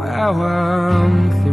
how I'm